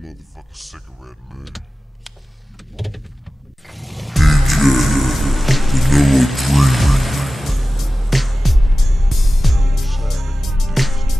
motherfucking cigarette, man.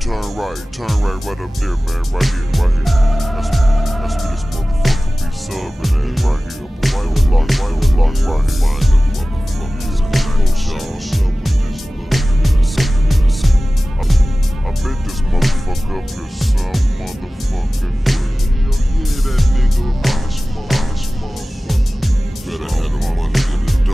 Turn right, turn right, right up there, man. Right here, right here. That's, that's where this motherfucker be subbing at, right here. White block, white block, right here. Find them motherfuckers. I, I bet this motherfucker up here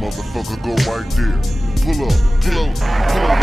motherfucker. Did that motherfucker go right there? Pull up, pull up, pull up.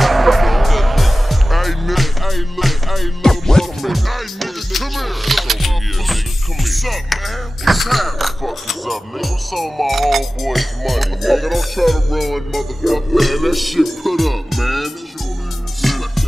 Hey nigga, hey look, hey little motherfucker, hey nigga, come here. Over here, nigga, come here. What's up, man? What's happening? Fuck is up, nigga? What's on my homeboy's money, nigga? Don't try to run, motherfucker, man. That shit put up, man.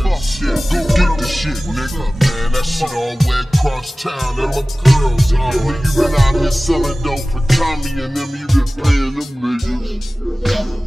Fuck shit, go get the shit, nigga shit all way across town and my girls. Uh, you been out here selling dope for Tommy and them, you been paying them niggas.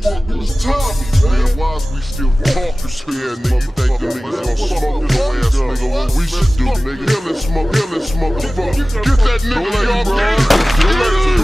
Fuckers Tommy, man, why is we still talkers here, nigga? You think the niggas gonna smoke this ass, nigga? What we should do, nigga? Kill and smoke, kill and smoke, motherfucker. Get that nigga, y'all niggas.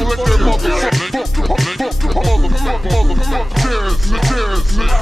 Let that motherfucker fuck, fuck, fuck, motherfucker, motherfucker. Terrence, Terrence, nigga.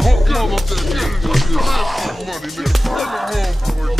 Fuck, motherfucker. Get it, get it, get it. Money, nigga. Bring it home for it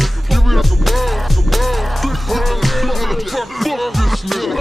the world, the world. Fuck this nigga.